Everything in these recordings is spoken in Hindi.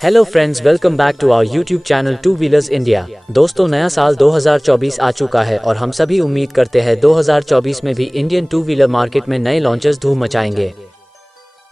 Hello friends welcome back to our YouTube channel two wheelers India दोस्तों, नया साल 2024 आ चुका है और हम सभी उम्मीद करते हैं 2024 में भी इंडियन टू व्हीलर मार्केट में नए लॉन्चर्स धूम मचाएँगे।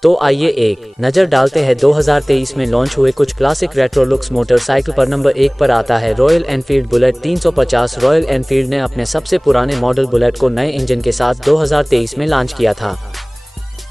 तो आइए एक नज़र डालते हैं 2023 में लॉन्च हुए कुछ क्लासिक रेट्रो लुक्स मोटरसाइकिल पर नंबर एक पर आता है Royal Enfield Bullet 350 Royal Enfield ने अपने सबसे पुराने मॉडल बुलेट को नए इंजन के साथ 2023 में लॉन्च किया था।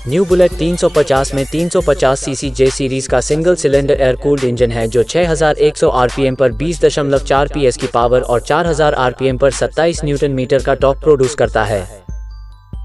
न्यू बुलेट 350 में 350 सीसी जे सीरीज़ का single cylinder air cooled engine है, जो 6100 आरपीएम पर 20.4 पीएस की पावर और 4000 आरपीएम पर 27 न्यूटन मीटर का टॉप प्रोड्यूस करता है।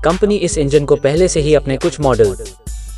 कंपनी इस इंजन को पहले से ही अपने कुछ मॉडल,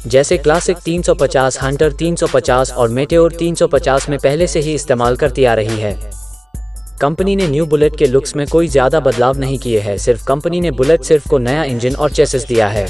जैसे क्लासिक 350 हंटर 350 और मेटेओर 350 में पहले से ही इस्तेमाल करती आ रही है। कंपनी ने न्यू बुलेट के लुक्स में कोई ज़्यादा बदलाव नहीं किए हैं, सिर्फ़ कंपनी ने बुलेट सिर्फ़ को नया इंजन और चेसिस दिया है।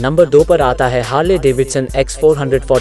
नंबर दो पर आता है Harley Davidson X four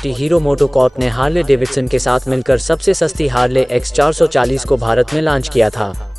Hero MotoCorp ने हार्ले डेविडसन के साथ मिलकर सबसे सस्ती हार्ले एक्स 440 को भारत में लॉन्च किया था,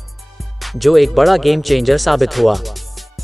जो एक बड़ा गेम चेंजर साबित हुआ।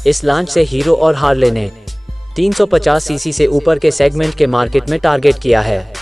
इस लॉन्च से हीरो और हार्ले ने 350 सीसी से ऊपर के सेगमेंट के मार्केट में टारगेट किया है।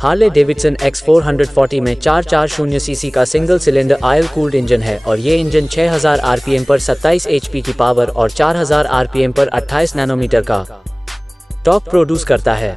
हार्ले डेविडसन एक्स 440 में 440 सीसी का single cylinder oil cooled engine है और ये इंजन 6000 आरपीएम पर 27 एचपी की पावर और 4000 आरपीएम पर 28 नैनोमीटर का टॉप प्रोड्यूस करता है।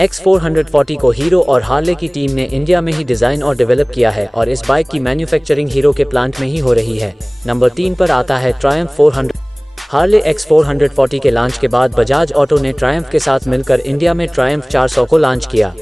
एक्स 440 को हीरो और हार्ले की टीम ने इंडिया में ही डिज़ाइन और डेवलप किया है और इस बाइक की मैन्युफैक्चरिंग हीरो के प्लांट में ही हो रही है। नंबर तीन पर आता है ट्रायम्फ 400 हार्ले एक्स 440 के लॉन्च के बाद बजाज ऑटो ने ट्रायम्फ के साथ मिलकर इंडिया में ट्रायम्फ 400 को लॉन्च किया।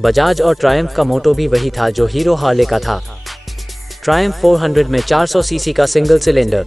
बजाज और ट्रायम्फ का मोटो भी वही था जो हीरो हार्ले का था। ट्रायम्फ 400 में 400 सीसी का single cylinder.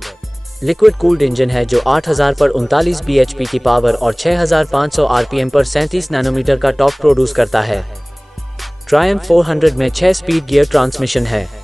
Liquid cooled engine है जो 8000 पर उनतालीस बी की पावर और 6500 आरपीएम पर 37 नैनोमीटर का टॉप प्रोड्यूस करता है। ट्रायम्फ 400 में 6 स्पीड गियर ट्रांसमिशन है।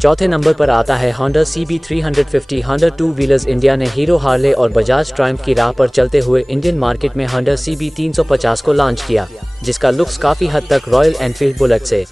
चौथे नंबर पर आता है Honda CB350 Honda two wheelers India ने हीरो हार्ले और बजाज ट्रायम्फ की राह पर चलते हुए इंडियन मार्केट में Honda CB350 को लॉन्च किया, जिसका लुक्स काफ़ी हद तक रॉयल एनफील्ड बुलेट से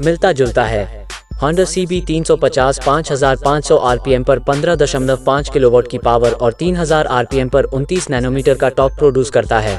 मिलता जुलता है। Honda CB 350 5500 आरपीएम पर 15.5 किलोवाट की पावर और 3000 आरपीएम पर 29 नैनोमीटर का टॉप प्रोड्यूस करता है।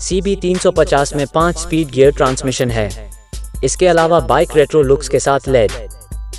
CB 350 में 5 स्पीड गियर ट्रांसमिशन है। इसके अलावा बाइक रेट्रो लुक्स के साथ लेड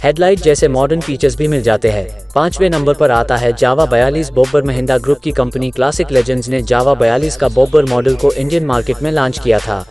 हेडलाइट जैसे मॉडर्न फीचर्स भी मिल जाते हैं। पाँचवें नंबर पर आता है जावा बयालीस बोबर महिंदा ग्रुप की कंपनी क्लासिक लेजेंड्स ने जावा बयालीस का बोबर मॉडल को इंडियन मार्केट में लॉन्च किया था।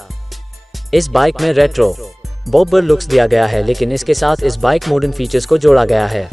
इस बाइक में रेट्रो बोबर लुक्स दिया गया है, लेकिन इसके साथ इस बाइक मॉडर्न फीचर्स को जोड़ा गया है।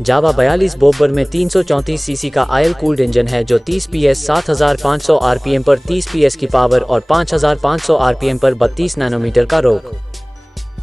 जावा बयालीस बोबर में 334 सीसी का आयल कूल्ड इंजन है, जो 30 पीएस 7500 आरपीएम पर 30 पीएस की पावर और 5500 आरपीएम पर 32 नैनोमीटर का रोक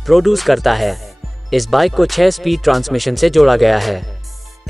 प्रोड्यूस करता है। इस बाइक को 6 स्पीड ट्रांसमिशन से जोड़ा गया है।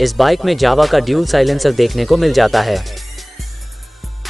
इस बाइक में जावा का ड्यूल साइलेंसर देखने को मिल जाता है।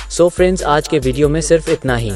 सो so फ्रेंड्स आज के वीडियो में सिर्फ़ इतना ही।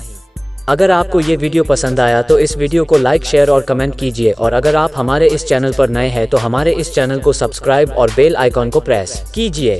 अगर आपको ये वीडियो पसंद आया तो इस वीडियो को लाइक शेयर और कमेंट कीजिए और अगर आप हमारे इस चैनल पर नए हैं तो हमारे इस चैनल को सब्सक्राइब और बेल आइकॉन को प्रेस कीजिए।